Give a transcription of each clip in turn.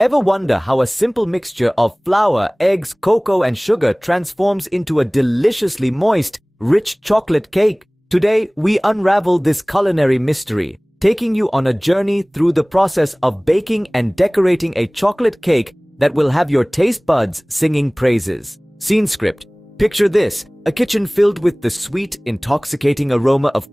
Ever wonder how a simple mixture of flour, eggs, cocoa, and sugar transforms into a deliciously moist, rich chocolate cake? Today, we unravel this culinary mystery, taking you on a journey through the process of baking and decorating a chocolate cake that will have your taste buds singing praises. Scene script. Picture this, a kitchen filled with the sweet, intoxicating aroma of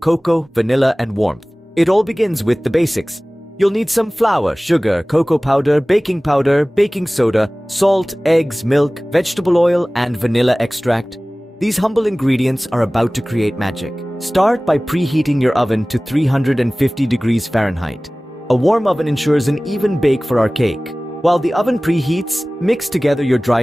cocoa, vanilla, and warmth. It all begins with the basics. You'll need some flour, sugar, cocoa powder, baking powder, baking soda, salt, eggs, milk, vegetable oil, and vanilla extract. These humble ingredients are about to create magic. Start by preheating your oven to 350 degrees Fahrenheit. A warm oven ensures an even bake for our cake. While the oven preheats, mix together your dry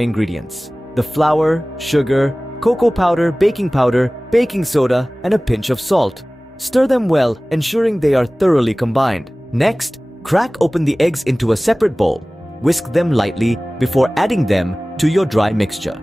ingredients. The flour, sugar, cocoa powder, baking powder, baking soda, and a pinch of salt. Stir them well, ensuring they are thoroughly combined. Next, crack open the eggs into a separate bowl. Whisk them lightly before adding them to your dry mixture.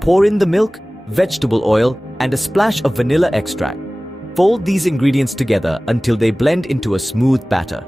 Pour in the milk, vegetable oil, and a splash of vanilla extract. Fold these ingredients together until they blend into a smooth batter.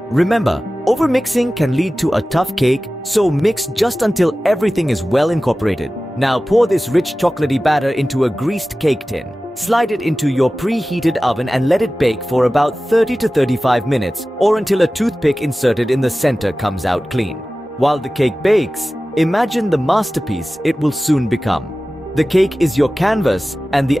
Remember, overmixing can lead to a tough cake, so mix just until everything is well incorporated. Now pour this rich chocolatey batter into a greased cake tin. Slide it into your preheated oven and let it bake for about 30 to 35 minutes or until a toothpick inserted in the center comes out clean. While the cake bakes, imagine the masterpiece it will soon become. The cake is your canvas and the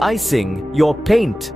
icing your paint.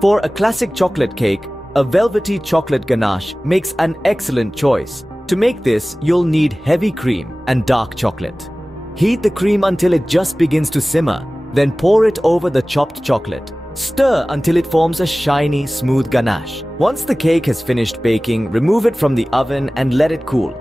For a classic chocolate cake, a velvety chocolate ganache makes an excellent choice. To make this, you'll need heavy cream and dark chocolate. Heat the cream until it just begins to simmer, then pour it over the chopped chocolate. Stir until it forms a shiny, smooth ganache. Once the cake has finished baking, remove it from the oven and let it cool.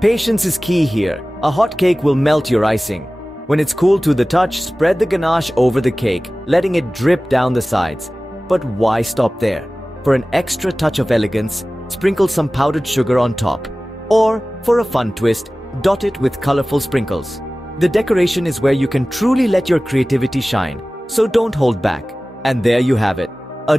Patience is key here. A hot cake will melt your icing. When it's cool to the touch, spread the ganache over the cake, letting it drip down the sides. But why stop there? For an extra touch of elegance, sprinkle some powdered sugar on top. Or, for a fun twist, dot it with colorful sprinkles. The decoration is where you can truly let your creativity shine, so don't hold back. And there you have it. A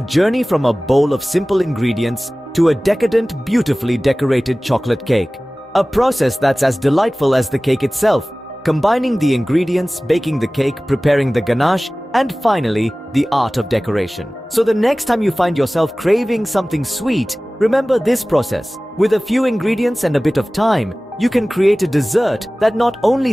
journey from a bowl of simple ingredients to a decadent, beautifully decorated chocolate cake. A process that's as delightful as the cake itself, combining the ingredients, baking the cake, preparing the ganache, and finally, the art of decoration. So the next time you find yourself craving something sweet, remember this process. With a few ingredients and a bit of time, you can create a dessert that not only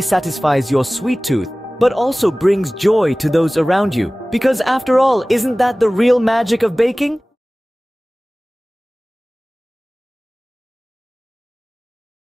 satisfies your sweet tooth, but also brings joy to those around you. Because after all, isn't that the real magic of baking?